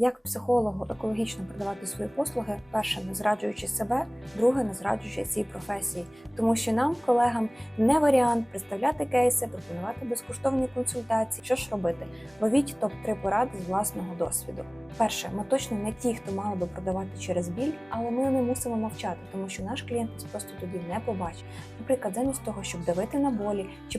Як психологу екологічно продавати свої послуги, перше не зраджуючи себе, друге не зраджуючи цій професії, тому що нам, колегам, не варіант представляти кейси, пропонувати безкоштовні консультації. Що ж робити? Ловіть топ 3 поради з власного досвіду. Перше, ми точно не ті, хто мали би продавати через біль, але ми не мусимо мовчати, тому що наш клієнт просто тоді не побачить. Наприклад, замість того, щоб давити на болі чи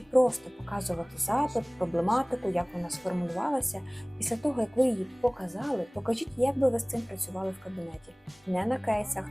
просто показувати запит, проблематику, як вона сформулювалася, після того як ви її показали, покажіть, як би ви з цим працювали в кабінеті, не на кейсах,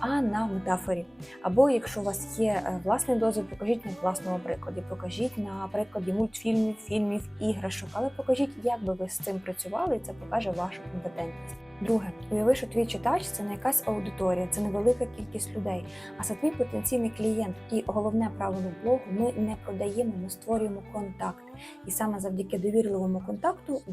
а на метафорі. Або якщо у вас є е, власний дозвіл, покажіть на власному прикладі, покажіть на прикладі мультфільмів, фільмів, іграшок, але покажіть, як би ви з цим працювали, і це покаже вашу компетентність. Друге, уяви, що твій читач це не якась аудиторія, це невелика кількість людей, а це твій потенційний клієнт. І головне правило блогу: ми не продаємо, ми створюємо контакт. І саме завдяки довірливому контакту у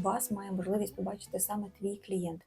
вас має можливість побачити саме твій клієнт.